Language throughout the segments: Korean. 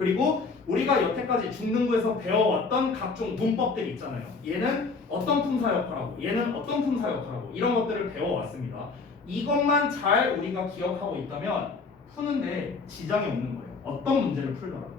그리고 우리가 여태까지 중등부에서 배워왔던 각종 문법들 있잖아요. 얘는 어떤 품사 역할하고 얘는 어떤 품사 역할하고 이런 것들을 배워왔습니다. 이것만 잘 우리가 기억하고 있다면 푸는데 지장이 없는 거예요. 어떤 문제를 풀더라도.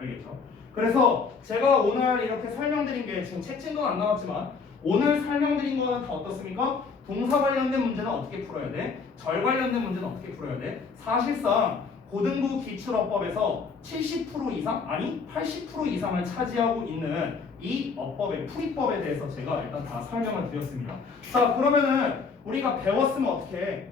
알겠죠? 그래서 제가 오늘 이렇게 설명드린 게 지금 책진도 안 나왔지만 오늘 설명드린 거는 다 어떻습니까? 동사 관련된 문제는 어떻게 풀어야 돼? 절 관련된 문제는 어떻게 풀어야 돼? 사실상 고등부 기출어법에서 70% 이상 아니 80% 이상을 차지하고 있는 이 어법의 풀이법에 대해서 제가 일단 다 설명을 드렸습니다. 자 그러면은 우리가 배웠으면 어떻게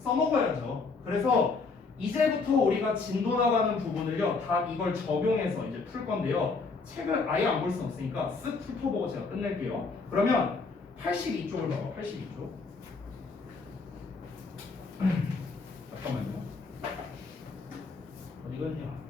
써먹어야죠. 그래서 이제부터 우리가 진도 나가는 부분을요 다 이걸 적용해서 이제 풀 건데요. 책을 아예 안 볼 수는 없으니까 쓱 훑어보고 제가 끝낼게요. 그러면 82쪽을 봐봐. 82쪽. 잠깐만요. 갔냐?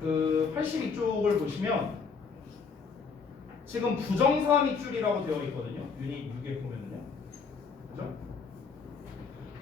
그 82쪽을 보시면 지금 부정사 밑줄이라고 되어 있거든요. 유닛 6에 보면은요. 그죠?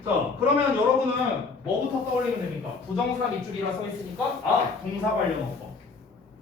자, 그러면 여러분은 뭐부터 떠올리면 됩니까? 부정사 밑줄이라 써 있으니까 아, 동사 관련 어법.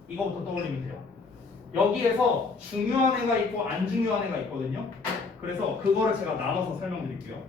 이거부터 떠올리면 돼요. 여기에서 중요한 애가 있고 안 중요한 애가 있거든요. 그래서 그거를 제가 나눠서 설명드릴게요.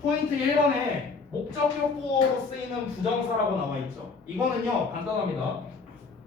포인트 1번에 목적격보로 쓰이는 부정사라고 나와 있죠. 이거는요 간단합니다.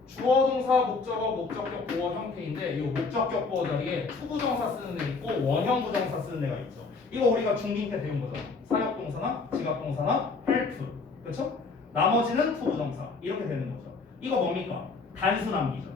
주어 동사 목적어 목적격 보어 형태인데 이 목적격 보어 자리에 투부정사 쓰는 애 있고 원형 부정사 쓰는 애가 있죠. 이거 우리가 중딩 때 배운 거죠. 사역 동사나 지각 동사나 헬프 그렇죠? 나머지는 투부정사 이렇게 되는 거죠. 이거 뭡니까? 단순함기죠.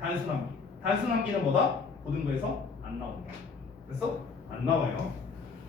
단순함기. 단순함기는 뭐다? 고등부에서 안 나온다. 그래서 안 나와요.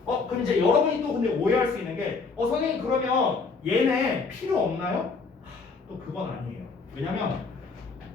어 그럼 이제 여러분이 또 근데 오해할 수 있는 게 어 선생님 그러면 얘네 필요 없나요? 하, 또 그건 아니에요. 왜냐면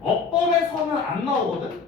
어법에서는 안 나오거든.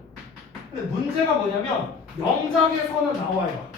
근데 문제가 뭐냐면 영작에서는 나와요.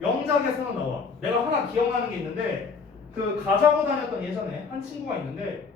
영작에서는 나와. 내가 하나 기억나는 게 있는데 그 가자고 다녔던 예전에 한 친구가 있는데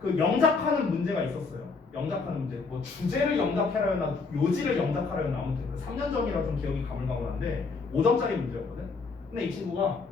그 영작하는 문제가 있었어요. 영작하는 문제. 뭐 주제를 영작하려 했나 요지를 영작하려 했나 아무튼 그 3년 전이라 좀 기억이 가물가물한데 5점짜리 문제였거든. 근데 이 친구가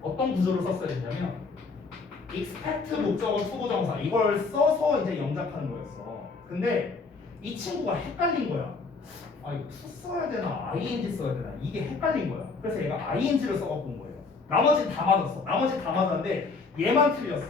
어떤 구조를 썼어야 했냐면 expect 목적어 투부정사 이걸 써서 이제 영작하는 거였어. 근데 이 친구가 헷갈린 거야. 아 이거 to 써야 되나 ing 써야 되나 이게 헷갈린 거야. 그래서 얘가 ing를 써갖고 온 거예요. 나머지 다 맞았어. 나머지 다 맞았는데 얘만 틀렸어.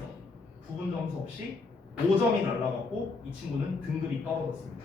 부분 점수 없이 5점이 날라갔고 이 친구는 등급이 떨어졌습니다.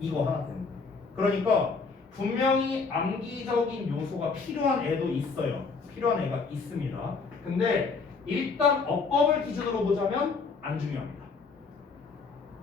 이거 하나 때문에. 그러니까 분명히 암기적인 요소가 필요한 애도 있어요. 필요한 애가 있습니다. 근데 일단 어법을 기준으로 보자면 안 중요합니다.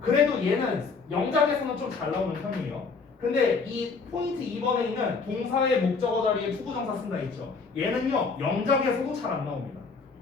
그래도 얘는 영작에서는 좀 잘 나오는 편이에요. 근데 이 포인트 2번에 있는 동사의 목적어 자리에 투부정사 쓴다 있죠. 얘는요 영작에서도 잘 안 나옵니다.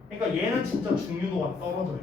그러니까 얘는 진짜 중요도가 떨어져요.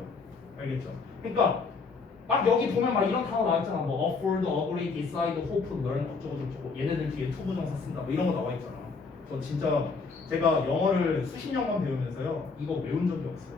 알겠죠? 그러니까 막 여기 보면 막 이런 단어 나와 있잖아. 뭐 afford, agree, decide, hope, learn 어쩌고 저쩌고 얘네들 뒤에 투부정사 쓴다. 뭐 이런 거 나와 있잖아. 저 진짜 제가 영어를 수십 년간 배우면서요 이거 외운 적이 없어요.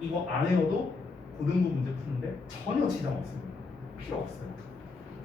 이거 안 외워도 고등부 문제 푸는데 전혀 지장 없습니다. 필요 없어요.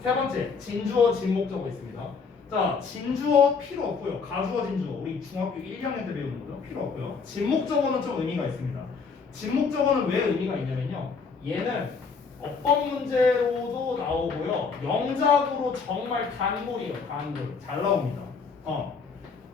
세 번째 진주어 진목적어 있습니다. 자 진주어 필요 없고요. 가주어 진주어 우리 중학교 1, 2학년 때 배우는 거죠. 필요 없고요. 진목적어는 좀 의미가 있습니다. 진목적어는 왜 의미가 있냐면요. 얘는 어법 문제로도 나오고요. 영작으로 정말 단골이에요. 단골 잘 나옵니다. 어.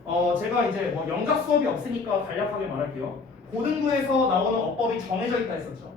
어 제가 이제 뭐 영작 수업이 없으니까 간략하게 말할게요. 고등부에서 나오는 어법이 정해져 있다 했었죠.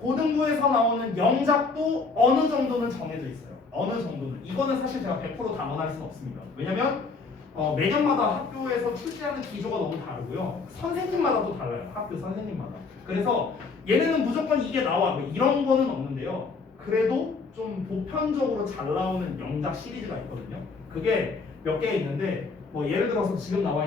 고등부에서 나오는 영작도 어느 정도는 정해져 있어요. 어느 정도는. 이거는 사실 제가 100% 단언할 수는 없습니다. 왜냐면 어, 매년마다 학교에서 출제하는 기조가 너무 다르고요. 선생님마다 또 달라요. 학교 선생님마다. 그래서 얘네는 무조건 이게 나와. 뭐 이런 거는 없는데요. 그래도 좀 보편적으로 잘 나오는 영작 시리즈가 있거든요. 그게 몇 개 있는데 뭐 예를 들어서 지금 나와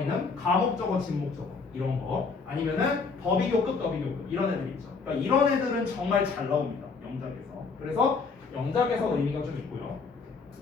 있는 가목적어, 진목적어 이런 거 아니면은 더비교급, 더비교급 이런 애들 있죠. 그러니까 이런 애들은 정말 잘 나옵니다. 영작에서. 그래서 영작에서 의미가 좀 있고요.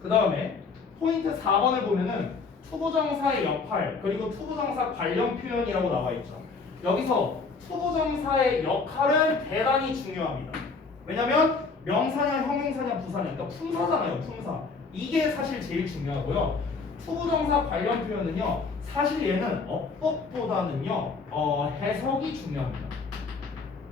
그 다음에 포인트 4번을 보면은 투부정사의 역할 그리고 투부정사 관련 표현이라고 나와 있죠. 여기서 투부정사의 역할은 대단히 중요합니다. 왜냐면 명사냐 형용사냐 부사냐 그러니까 품사잖아요 품사. 이게 사실 제일 중요하고요. 투부정사 관련 표현은요 사실 얘는 어법보다는요 어, 해석이 중요합니다.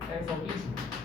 해석이 중요합니다.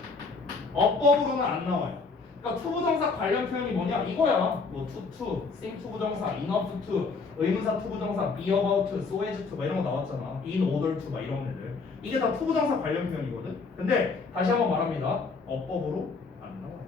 어법으로는 안 나와요. 그러니까 투부정사 관련 표현이 뭐냐? 이거야. 뭐 to to, sing 투부정사, enough to, 의문사 투부정사, be about to, so as to 막 이런 거 나왔잖아. in order to 막 이런 애들. 이게 다 투부정사 관련 표현이거든. 근데 다시 한번 말합니다. 어법으로 안 나와요.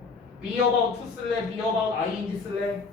be about to 쓸래, be about ing 쓸래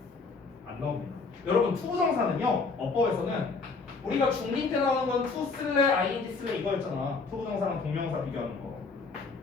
안 나옵니다. 여러분 투부정사는요 어법에서는 우리가 중딩 때 나오는 건 to 쓸래, ing 쓸래 이거였잖아. 투부정사랑 동명사 비교하는 거.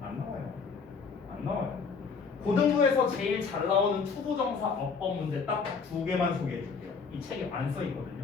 안 나와요. 안 나와요. 고등부에서 제일 잘 나오는 투부정사 어법 문제 딱 두 개만 소개해 줄게요. 이 책에 안 써 있거든요.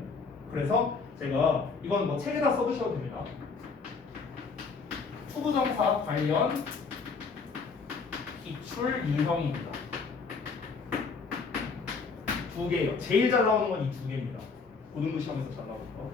그래서 제가 이건 뭐 책에다 써두셔도 됩니다. 투부정사 관련 기출 유형입니다. 두 개예요. 제일 잘 나오는 건 이 두 개입니다. 고등부 시험에서 잘 나오는 거.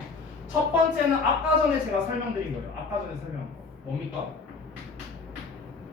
첫 번째는 아까 전에 제가 설명드린 거예요. 아까 전에 설명한 거. 뭡니까?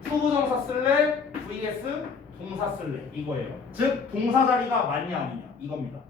투부정사 쓸래 vs 동사 쓸래 이거예요. 즉 동사 자리가 맞냐 아니냐 이겁니다.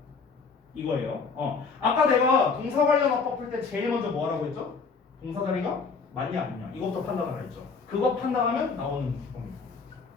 이거예요. 어 아까 내가 동사 관련 어법 풀 때 제일 먼저 뭐라고 했죠? 동사 자리가 맞냐 아니냐 이것부터 판단하라 했죠. 그거 판단하면 나오는 겁니다.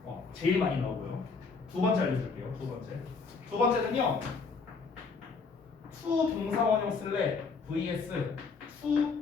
어 제일 많이 나오고요. 두 번째 알려줄게요. 두 번째. 두 번째는요. to 동사 원형 쓸래 vs to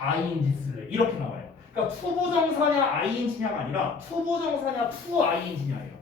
ing 쓸래 이렇게 나와요. 그러니까 투부정사냐 ing냐가 아니라 투 ing냐예요.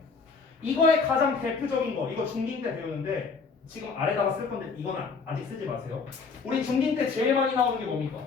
이거의 가장 대표적인 거 이거 중딩 때 배우는데 지금 아래다가 쓸 건데 이건 아- 아직 쓰지 마세요. 우리 중딩 때 제일 많이 나오는 게 뭡니까?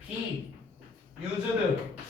be used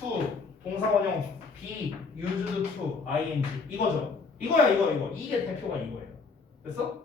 to 동사 원형 be used to ing 이거죠. 이거야 이거 이거 이게 대표가 이거예요. 됐어?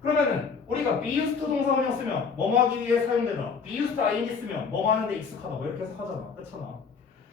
그러면은 우리가 be used to 동사 원형 쓰면 뭐뭐 하기 위해 사용되다. be used ing 쓰면 뭐뭐 하는데 익숙하다. 뭐 이렇게 해석하잖아. 그렇잖아.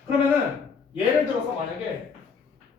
그러면은 예를 들어서 만약에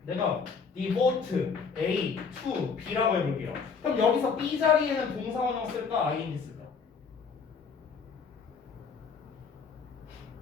내가 devote A to B라고 해볼게요. 그럼 여기서 B 자리에는 동사 원형 쓸까 ing 쓸까?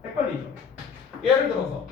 헷갈리죠. 예를 들어서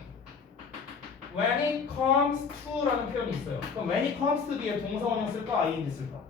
when it comes to라는 표현이 있어요. 그럼 when it comes to 뒤에 동사 원형 쓸까 ing 쓸까?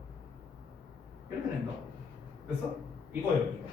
이렇게 낸다. 됐어? 이거예요, 이거.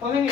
선생님,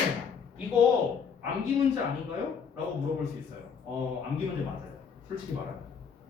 이거 암기 문제 아닌가요? 라고 물어볼 수 있어요. 어, 암기 문제 맞아요. 솔직히 말하면.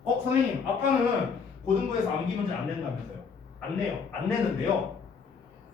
어, 선생님, 아까는 고등부에서 암기 문제 안 낸다면서요? 안 내요. 안 내는데요.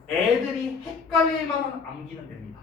애들이 헷갈릴 만한 암기는 됩니다.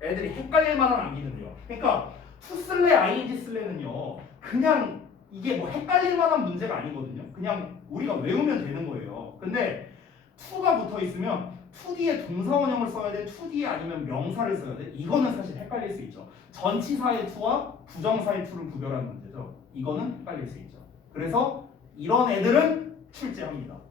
애들이 헷갈릴 만한 암기는 돼요. 그러니까 투 슬래 ing 슬래는요. 그냥 이게 뭐 헷갈릴 만한 문제가 아니거든요. 그냥 우리가 외우면 되는 거예요. 근데 투가 붙어 있으면 투 뒤에 동사 원형을 써야 돼, 투 뒤에 아니면 명사를 써야 돼. 이거는 사실 헷갈릴 수 있죠. 전치사의 투와 부정사의 투를 구별하는 문제죠. 이거는 헷갈릴 수 있죠. 그래서 이런 애들은 출제합니다.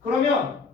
그러면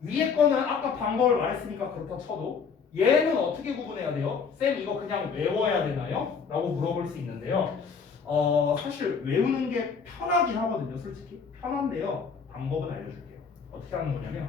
위에 거는 아까 방법을 말했으니까 그렇다 쳐도 얘는 어떻게 구분해야 돼요? 쌤 이거 그냥 외워야 되나요? 라고 물어볼 수 있는데요. 어, 사실 외우는 게 편하긴 하거든요. 솔직히 편한데요. 방법은 알려줄게요. 어떻게 하는 거냐면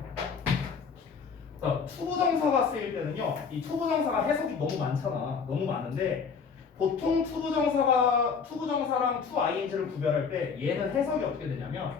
자, 투부정사가 쓰일 때는요. 이 투부정사가 해석이 너무 많잖아. 너무 많은데 보통 투부정사가 투부정사랑 투 ing를 구별할 때 얘는 해석이 어떻게 되냐면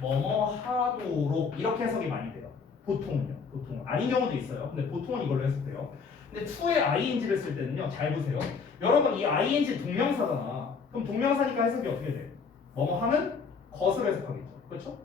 뭐뭐 하도록 이렇게 해석이 많이 돼요. 보통은요. 보통 아닌 경우도 있어요. 근데 보통은 이걸로 해석돼요. 근데 투에 ing를 쓸 때는요. 잘 보세요. 여러분 이 ing 동명사잖아. 그럼 동명사니까 해석이 어떻게 돼? 뭐뭐 하는 것을 해석하겠죠. 그렇죠?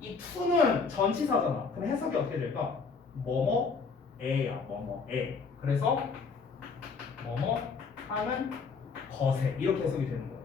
이 투는 전치사잖아. 그럼 해석이 어떻게 될까? 뭐뭐 에야 뭐뭐 에. 그래서 뭐뭐 하는 것에 이렇게 해석이 되는 거예요.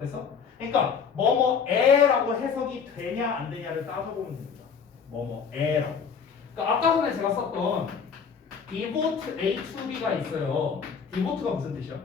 됐어? 그러니까 뭐뭐 에라고 해석이 되냐 안 되냐를 따져보면 됩니다. 뭐뭐 에라고. 그러니까 아까 전에 제가 썼던 devote A to B가 있어요. devote가 무슨 뜻이야?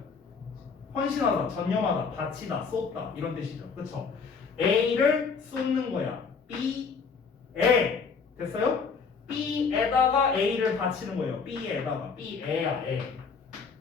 헌신하다, 전념하다, 바치다, 쏟다 이런 뜻이죠. 그렇죠? A를 쏟는 거야. B에 됐어요? B에다가 A를 바치는 거예요. B에다가 B에야 에.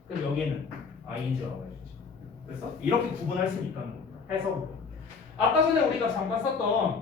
그럼 여기는 ing라고 해주죠. 그래서 이렇게 구분할 수 있다는 겁니다. 해석으로. 아까 전에 우리가 잠깐 썼던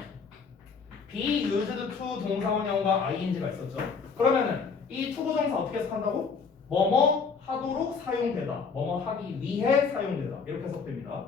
be used to 동사원형과 ing가 있었죠. 그러면은 이 투부 정사 어떻게 해석한다고? 뭐뭐 하도록 사용되다. 뭐뭐 하기 위해 사용되다. 이렇게 해석됩니다.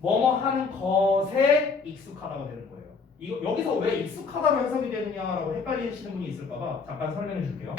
뭐뭐 하는 것에 익숙하다가 되는 거예요. 이거 여기서 왜 익숙하다로 해석이 되느냐라고 헷갈리시는 분이 있을까봐 잠깐 설명해 줄게요.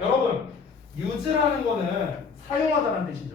여러분, use라는 거는 사용하다라는 뜻이죠.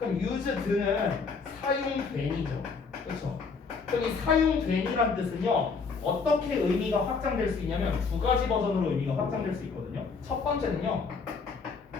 그럼 used는 사용되니죠. 그렇죠? 그럼 이 사용되니란 뜻은요. 어떻게 의미가 확장될 수 있냐면 두 가지 버전으로 의미가 확장될 수 있거든요. 첫 번째는요.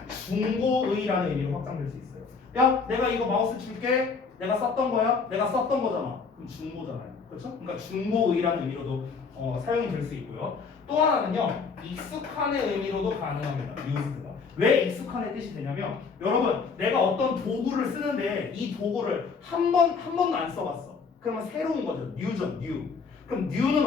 중고의라는 의미로 확장될 수 있어요. 야, 내가 이거 마우스 줄게. 내가 썼던 거야. 내가 썼던 거잖아. 그럼 중고잖아요. 그렇죠? 그러니까 중고의라는 의미로도 어, 사용이 될 수 있고요. 또 하나는요. 익숙한의 의미로도 가능합니다. used가. 왜 익숙한의 뜻이 되냐면 여러분 내가 어떤 도구를 쓰는데 이 도구를 한 번 한 번도 안 써봤어. 그러면 새로운 거죠. 뉴죠, 뉴. 그럼 뉴는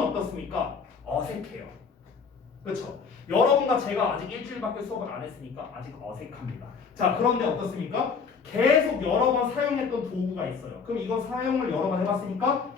어떻습니까? 어색해요. 그렇죠? 여러분과 제가 아직 일주일밖에 수업을 안 했으니까 아직 어색합니다. 자, 그런데 어떻습니까? 계속 여러 번 사용했던 도구가 있어요. 그럼 이거 사용을 여러 번 해봤으니까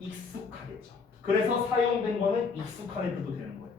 익숙하겠죠. 그래서 사용된 거는 익숙한 애들도 되는 거예요.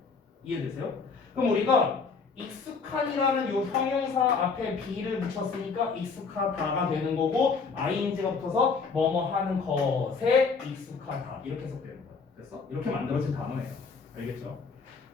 이해되세요? 그럼 우리가 익숙한이라는 요 형용사 앞에 be를 붙였으니까 익숙하다가 되는 거고 ing가 붙어서 뭐뭐 하는 것에 익숙하다 이렇게 해석되는 거예요. 됐어? 이렇게 만들어진 단어예요. 알겠죠?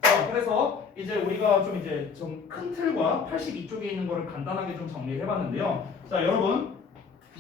자, 그래서 이제 우리가 좀 이제 좀 큰 틀과 82쪽에 있는 거를 간단하게 좀 정리해 봤는데요. 자, 여러분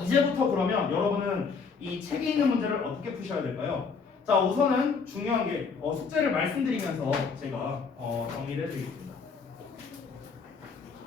이제부터 그러면 여러분은 이 책에 있는 문제를 어떻게 푸셔야 될까요? 자, 우선은 중요한 게 어, 숙제를 말씀드리면서 제가 어, 정리를 해드리겠습니다.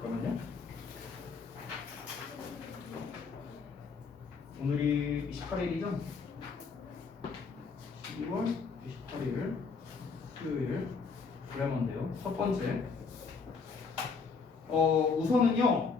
잠깐만요. 오늘이 28일이죠? 12월 28일 수요일 그래먼데요. 첫 번째. 어, 우선은요.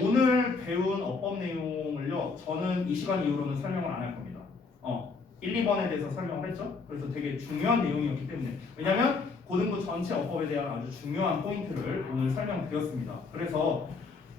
오늘 배운 어법 내용을요. 저는 이 시간 이후로는 설명을 안 할 겁니다. 어. 1, 2번에 대해서 설명을 했죠. 그래서 되게 중요한 내용이었기 때문에. 왜냐면 고등부 전체 어법에 대한 아주 중요한 포인트를 오늘 설명드렸습니다. 그래서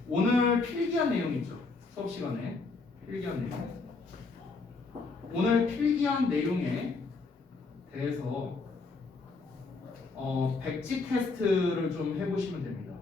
오늘 필기한 내용 있죠. 수업 시간에 필기한 내용. 오늘 필기한 내용에 대해서 어, 백지 테스트를 좀 해보시면 됩니다.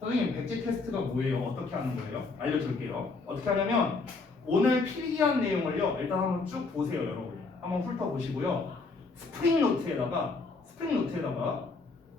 선생님, 백지 테스트가 뭐예요? 어떻게 하는 거예요? 알려줄게요. 어떻게 하냐면 오늘 필기한 내용을요. 일단 한번 쭉 보세요, 여러분. 한번 훑어보시고요. 스프링 노트에다가 스프링 노트에다가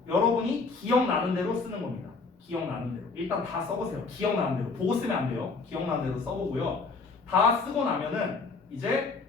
여러분이 기억나는 대로 쓰는 겁니다. 기억나는 대로. 일단 다 써보세요. 기억나는 대로. 보고 쓰면 안 돼요. 기억나는 대로 써보고요. 다 쓰고 나면은 이제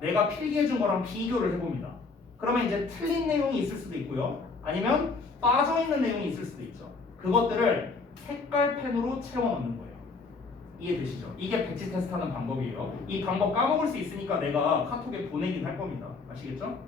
내가 필기해준 거랑 비교를 해봅니다. 그러면 이제 틀린 내용이 있을 수도 있고요. 아니면 빠져있는 내용이 있을 수도 있죠. 그것들을 색깔 펜으로 채워 넣는 거예요. 이해되시죠? 이게 백지 테스트 하는 방법이에요. 이 방법 까먹을 수 있으니까 내가 카톡에 보내긴 할 겁니다. 아시겠죠?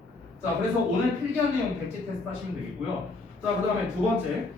자, 그래서 오늘 필기한 내용 백지 테스트 하시면 되겠고요. 자, 그 다음에 두 번째.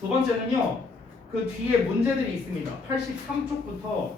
두 번째는요. 그 뒤에 문제들이 있습니다. 83쪽부터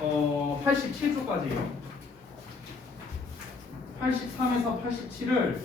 어, 87쪽까지예요. 83에서 87을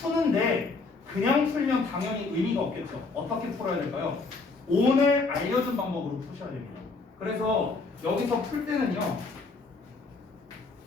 푸는데 그냥 풀면 당연히 의미가 없겠죠. 어떻게 풀어야 될까요? 오늘 알려준 방법으로 푸셔야 됩니다. 그래서 여기서 풀 때는요.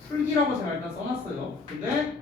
풀기라고 제가 일단 써놨어요. 근데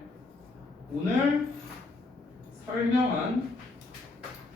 오늘 설명한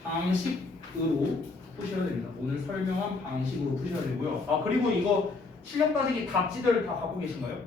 방식으로 푸셔야 됩니다. 오늘 설명한 방식으로 푸셔야 되고요. 아 그리고 이거 실력 따지기 답지들 다 갖고 계신가요?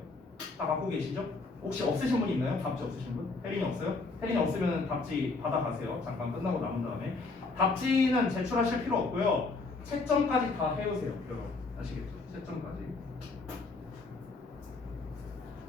다 갖고 계시죠? 혹시 없으신 분 있나요? 답지 없으신 분? 혜린이 없어요? 혜린이 없으면 답지 받아가세요. 잠깐 끝나고 남은 다음에 답지는 제출하실 필요 없고요. 채점까지 다 해오세요. 여러분 아시겠죠? 채점까지.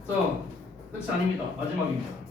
자 끝이 아닙니다. 마지막입니다.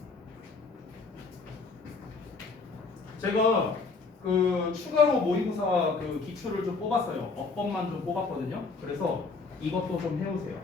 제가 그 추가로 모의고사 그 기출을 좀 뽑았어요. 어법만 좀 뽑았거든요. 그래서 이것도 좀 해오세요.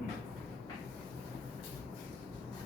음.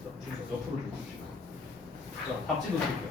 자, 주세요. 옆으로 주십시오. 자, 답지도 드릴게요.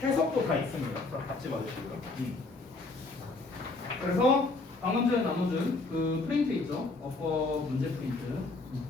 해석도 다 있습니다. 자, 답지 맞으시고요. 음. 그래서 방금 전에 나눠준 그 프린트 있죠? 어법 문제 프린트. 음.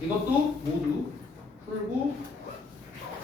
이것도 모두 풀고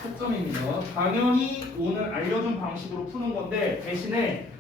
채점입니다. 당연히 오늘 알려준 방식으로 푸는 건데 대신에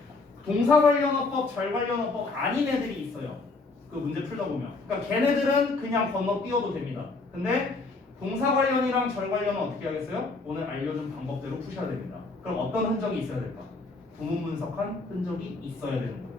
동사 관련 어법, 절 관련 어법 아닌 애들이 있어요. 그 문제 풀다 보면. 그러니까 걔네들은 그냥 건너뛰어도 됩니다. 근데 동사 관련이랑 절 관련은 어떻게 하겠어요? 오늘 알려준 방법대로 푸셔야 됩니다. 그럼 어떤 흔적이 있어야 될까? 부문 분석한 흔적이 있어야 되는 거예요.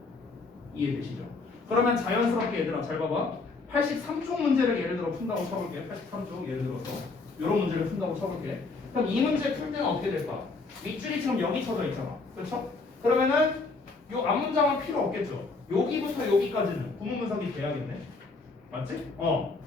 이해되시죠? 그러면 자연스럽게 얘들아 잘 봐봐. 83쪽 문제를 예를 들어 푼다고 쳐볼게. 83쪽 예를 들어서 이런 문제를 푼다고 쳐볼게. 그럼 이 문제 풀 때는 어떻게 될까? 밑줄이 지금 여기 쳐져 있잖아. 그렇죠? 그러면은 요 앞문장은 필요 없겠죠. 여기부터 여기까지는 구문 분석이 돼야겠네. 맞지? 어.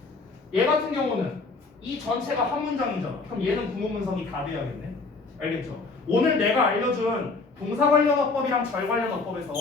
얘 같은 경우는 이 전체가 한 문장이잖아. 그럼 얘는 구문분석이 다 돼야겠네. 알겠죠? 오늘 내가 알려준 동사 관련 어법이랑 절 관련 어법에서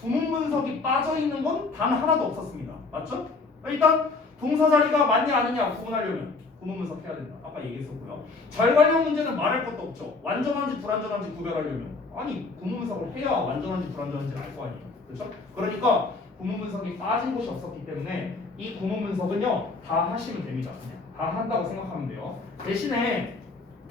구문분석이 빠져 있는 건 단 하나도 없었습니다. 맞죠? 일단 동사 자리가 맞냐 아니냐 구분하려면 구문분석 해야 된다. 아까 얘기했었고요. 절 관련 문제는 말할 것도 없죠. 완전한지 불완전한지 구별하려면 아니 구문분석을 해야 완전한지 불완전한지 알 거 아니에요. 그렇죠? 그러니까 구문 분석이 빠진 곳이 없었기 때문에 이 구문 분석은요 다 하시면 됩니다. 다 한다고 생각하면 돼요. 대신에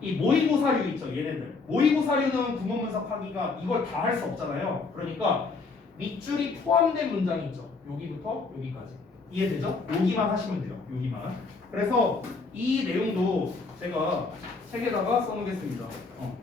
이 모의고사류 있죠 얘네들 모의고사류는 구문 분석하기가 이걸 다 할 수 없잖아요. 그러니까 밑줄이 포함된 문장이 있죠. 여기부터 여기까지 이해되죠? 여기만 하시면 돼요. 여기만. 그래서 이 내용도 제가 책에다가 써놓겠습니다. 어.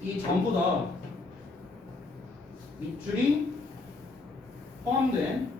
이 전부 다 밑줄이 포함된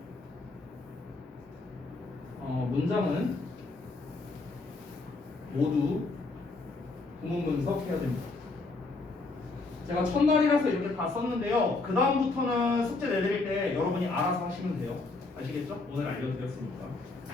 어, 문장은 모두 구문 분석해야 됩니다. 제가 첫날이라서 이렇게 다 썼는데요. 그 다음부터는 숙제 내드릴 때 여러분이 알아서 하시면 돼요. 아시겠죠? 오늘 알려드렸습니다.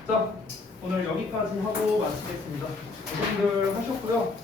자, 오늘 여기까지 하고 마치겠습니다. 고생들 하셨고요.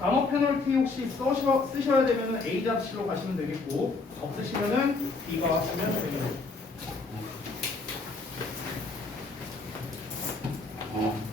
암호 페널티 혹시 써셔, 쓰셔야 되면 A 잡시로 가시면 되겠고 없으시면은 B가 하시면 되겠습니다. 어.